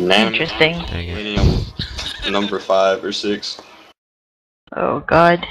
Name Interesting. Medium number five or six. Oh god.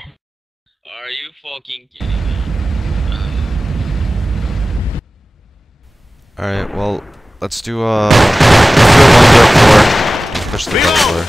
Are you fucking kidding me? Alright, well, let's do uh let's do a one door four. Push the double door.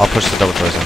I'll push the double doors in.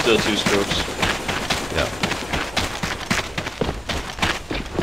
Still two scopes. Yeah.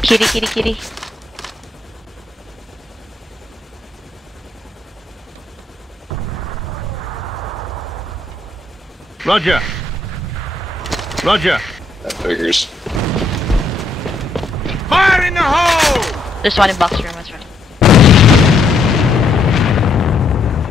Kitty, kitty, kitty. Roger. Roger. That figures. Fire in the hole! There's one in box room as well.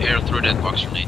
Air through that box grenade.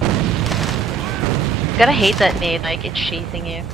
Gotta hate that nade, like it's chasing you.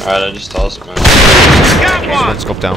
Alright, I just tossed it, man. Got One one! scope down.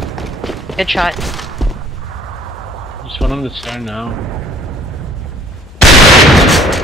Good shot. Just one on the stair now.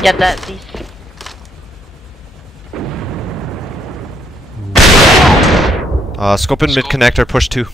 Yeah, that these. Uh scope in mid connector, push two.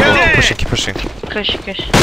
Dead. Pushing, keep pushing. Kush, kush. He's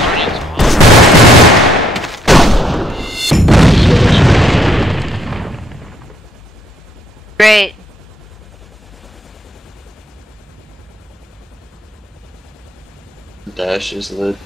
already in spawn. Great. Dash is lit.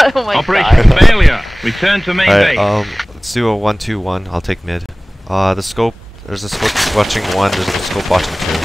Oh my Operation god. failure. Return to main Alright, base. um let's do a one two one. I'll take mid. Uh the scope there's a scope watching one, there's a scope watching two.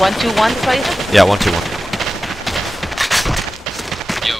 One, two, one, that's what you said? Yeah, one two one.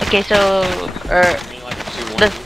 Okay, so, er, I mean, like two one. This-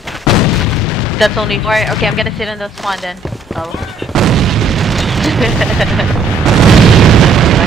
that's only four. Okay, I'm gonna sit in the spawn then. Oh.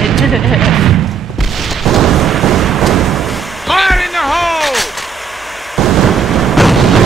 Fire in the hole!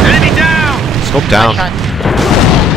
Enemy down! Down. Shot.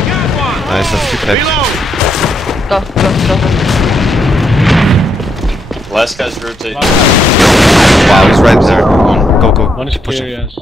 Got one! Nice, that's two picks. Go, go, go, go. Last guy's rotating. Wow, he's right there. Go go. One is Push clear, yes.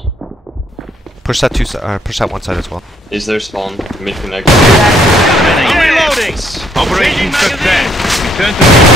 Push that two si- uh, push that one side as well. Is there spawn? Mid connect. I'm reloading! Operation success! Return to main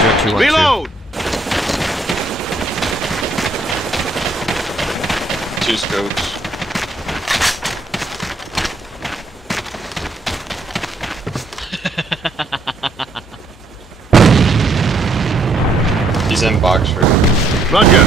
Doing two base. one two. Reload! Two scopes. He's in box room. Roger!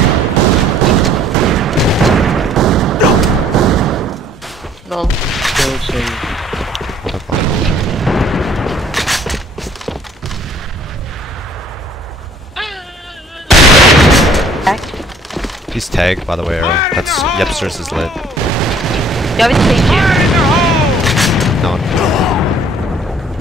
Lol. So, so Hold up, hold up. Back. He's tagged by the way. Aaron. That's the hole! Yepsters is lit. You have it stage Fire in! No.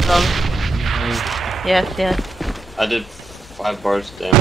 Lol. Yes, yes. I did five bars of damage.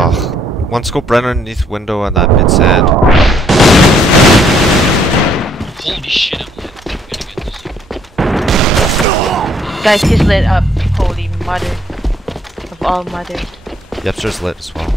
Oh. One scope right underneath window on that mid sand. holy shit, I'm lit. I'm gonna get this. Guys, he's lit up. Holy mother. Of all mothers. Yepsters lit as well.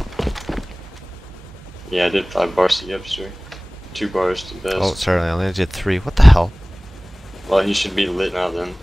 Yeah, I did five bars to Yepster. Two bars to Best. Oh, sorry, I only did three. What the hell? Well, he should be lit now then.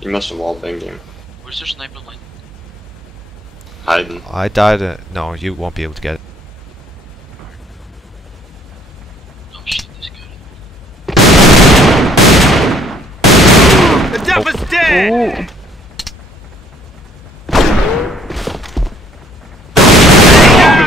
He must have wallbanged him. Where's their sniper line? Hiding. I died. Uh, no, you won't be able to get it. Oh shit, this guy. The duff is!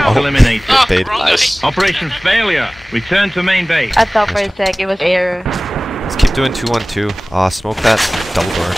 Oh. Eliminated. Ah, bait. wrong guy. Nice. Operation failure. Return to main base. I thought for a sec it was air. Let's keep doing two one two. Uh, smoke that double door.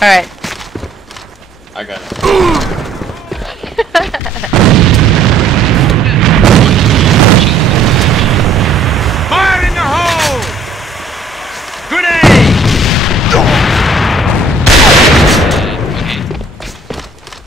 Alright. I got it. Fire in the hole! Grenade! Okay.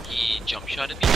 He jump shot at me.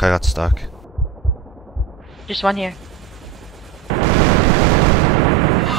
Fuck, I got stuck. Just one here.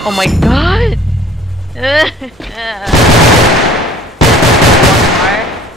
Oh my god!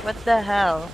What the hell?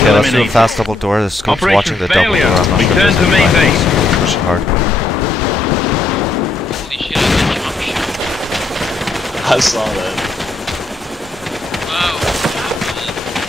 Okay, let's do a fast double door. The scope's Operation watching the double door. failure. I'm not sure Return if to there's main any base. lines. Hard. Holy shit, I got jump shot. I saw that. Wow.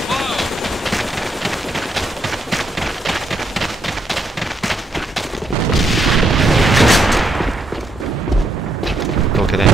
Whoa. Go get in.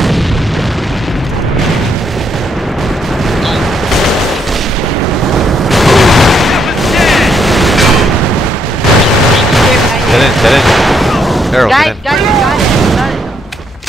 Get in, get in. Arrow, Guys, get in. guys, guys,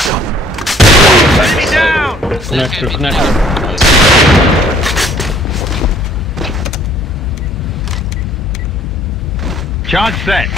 got it. Enemy down! Connector, connector. Charge set.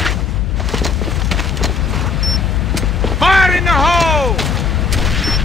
Fire in the hole!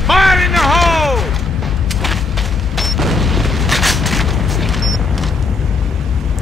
Fire in the hole!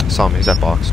Saw him, he's at box.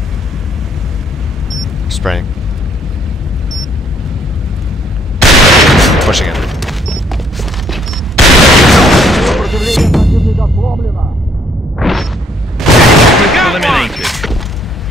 Spraying. Pushing it.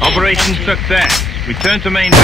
Operation success. Return to main base.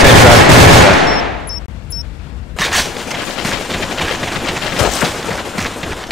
Same track, same track.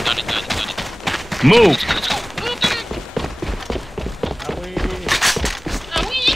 Done it, done it, done it. Move. Let's go. Oh, done it. Ah, wee.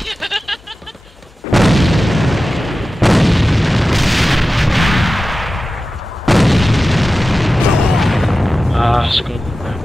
Ah, scope back.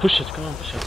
Push it, come on, push it.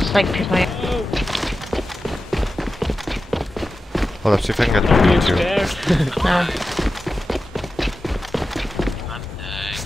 It's like my Hold up, see if I can get a Are you B2. scared? no. I'm dying.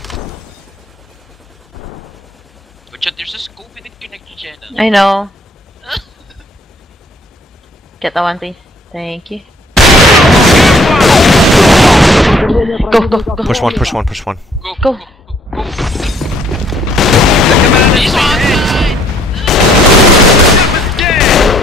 But Chad, there's a scope in the connector channel. I know. Get that one, please. Thank you. Go, go, go. Push one, push one, push one. Go, Go. go,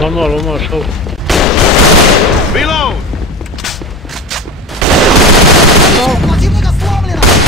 One more, one more, go. Reload.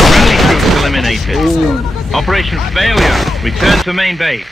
Friendly troops eliminated. Operation failure. Return to main base.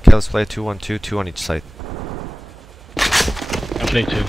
Okay, let's play 2 1 2, 2 on each side. I play two.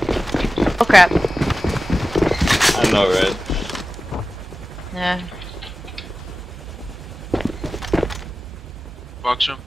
Oh crap. I know, right? Yeah. Box room.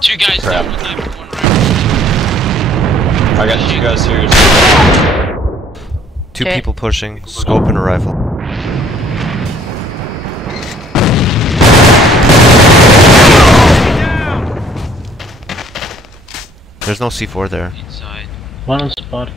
Two guys Crap. down, one left, one right. I got you guys here. Two Okay. people pushing, scope and a rifle. There's no C4 there. Inside. One on spot.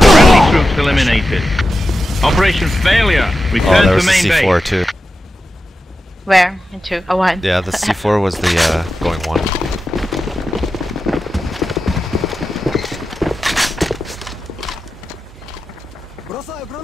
Friendly troops eliminated. Operation failure. Oh, Return there to was a main C4 base. too. Where? In two. Oh, one. Yeah, the C4 was the uh, going one. There's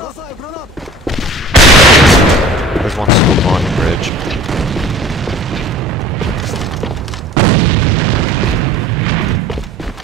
one scope on the bridge.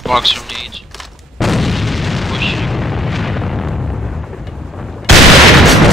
Box room needs. Pushing.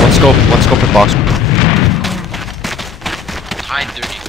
One scope, one scope in box. Hide 30.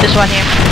This one here.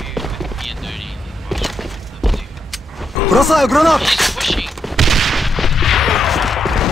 me and 30 in box room. I believe. Бросаю гранату! He's pushing.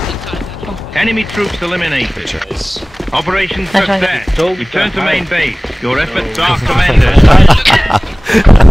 Inside. Enemy troops eliminated. Nice. Operation Nice one. success. Don't Return to hide. main base. Your efforts are Don't. commended.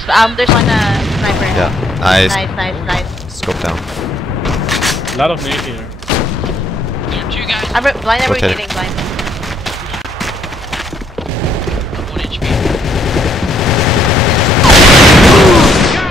Um, there's one uh, sniper. Yeah, nice. Nice, nice, nice. Scope down. A lot of nade here. There are two guys. I'm blind, I'm getting blind.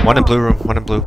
One in blue room, one in blue.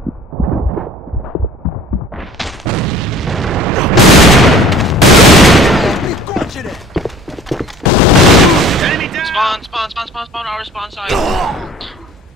Spawn, spawn, spawn, spawn, our spawn side.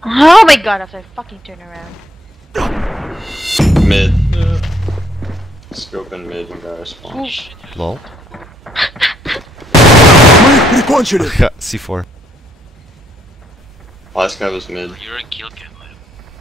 Oh my god, I have to fucking turn around. Mid. Uh, Scope in mid and guy spawn. Lol. Мы их прикончили! C4. Last guy was mid. You're in kill cam.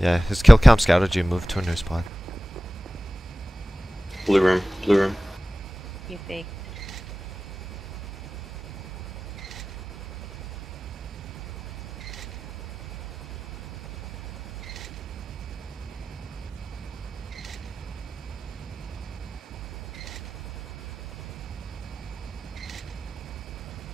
Yeah, his kill cam scouted you moved to a new spot. Blue room. Blue room. You think?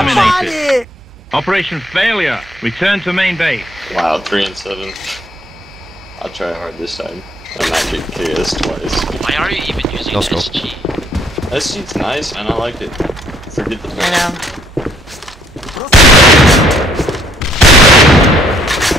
eliminated. Operation failure. Return to main base. Wow, three and seven. I'll try hard this time. I might get KS twice. Why are you even using no SG? SG's nice, man. I like it. Forget the. I know.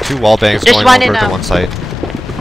Two wall bangs There's going one over to um, one site.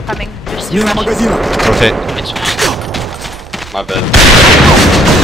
Coming. There's Rotate. My bad. Oh.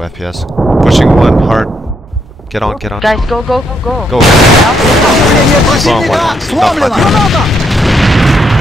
Oh, FPS. Pushing one hard. Get on, get on. Guys, go, go, go, go. Go. Сопротивление противника one. сломлено! Not Граната!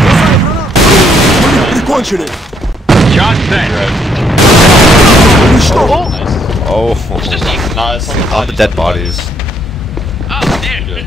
Бросай гранату! Мы их прикончили! Charge set. Уничтожен! Nice. Oh. Just you. Nah, it's on the, All the dead bodies. Oh, there.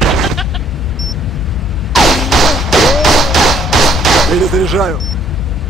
Перезаряжаю!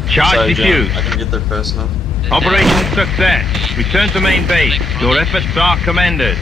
Charge Sorry, John. defused. I can get there fast enough. Operation success. Return to main base. Your efforts are commended.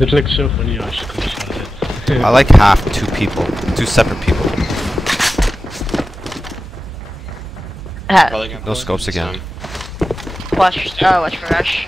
it looks so funny how she could shot it. I like half two people. Two separate people. Uh, Probably gonna No play scopes this again. time. watch. Oh, watch for rush.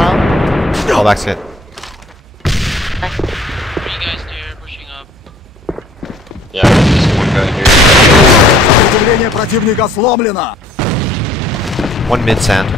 Oh. All back's hit. Three guys there pushing up. Yeah, I got this one guy here. Сопротивление противника сломлено! One mid sand.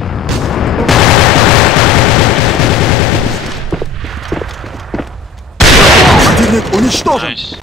Противник уничтожен! Nice.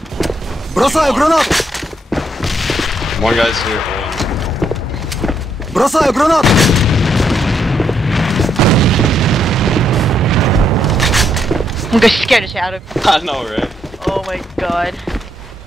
Бросаю гранату! One guy's here. One. Бросаю гранату! I'm gonna scare the shit out of I know, right? Oh my god.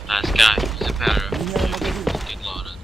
Nice guy. He's a better. Меняю магазин! Big loaded.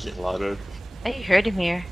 Get loaded. I heard him here.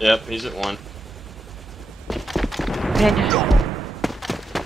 Yep, he's at one. Red.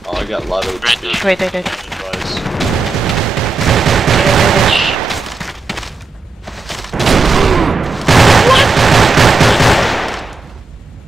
Oh, I got loaded. Red. too. Wait, wait, wait. Advice.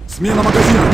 Смена магазина!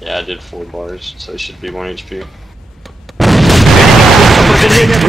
Yeah, I did four bars, so it should be one HP.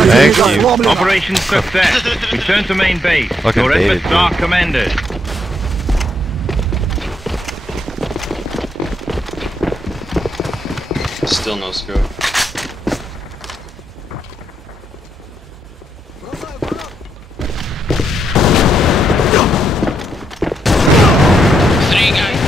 Thank you. Operation success. Return to main base. Fucking Your baited, efforts are commended. Still no scope.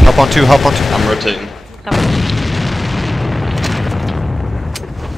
Hop on two, hop on two. I'm rotating.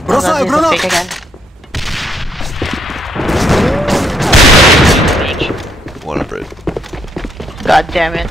Brother, brother. God damn it.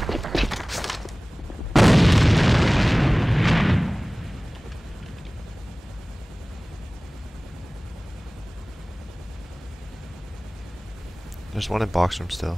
There's one in box room still.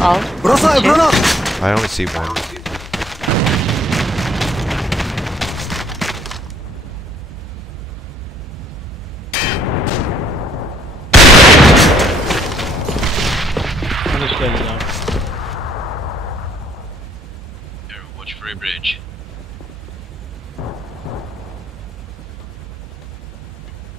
Oh. I only see one.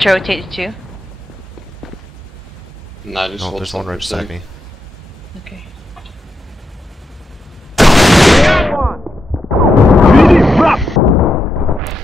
Which rotates to? No, just no, there's one right beside me. Okay.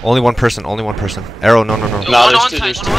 Only one person, only one person. Arrow, no, no, no. No, no there's two, there's two.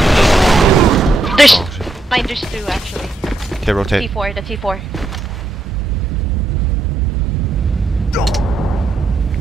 There's, oh, mine, there's two, actually. Okay, rotate. T4, the T4.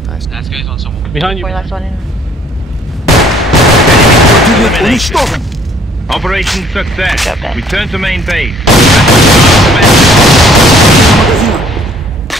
Nice. That's guys on someone. Behind you. Four left one in. Elimination. Operation success. Return to main base.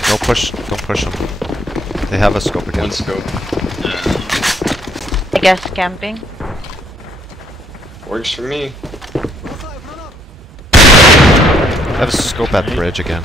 No push. Don't push them. They have a scope again. One scope. I guess camping. Works for me. I have a scope at bridge again.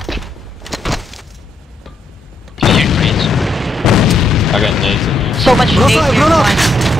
I got nades in. So much nades.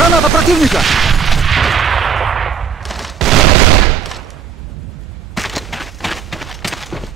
Граната противника.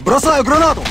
Бросаю гранату.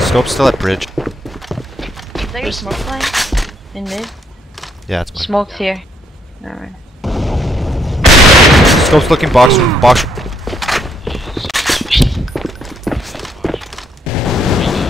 Scope still at bridge. Is there a smoke line? In mid? Yeah, it's mine. Smoke's here. Alright. Scope's looking box box.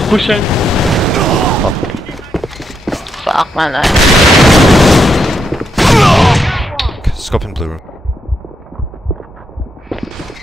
Push in. Fuck my life. Scope in blue room.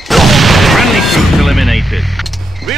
Friendly troops eliminated.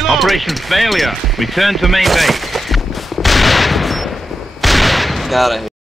Operation failure. Return to main base. God, I hate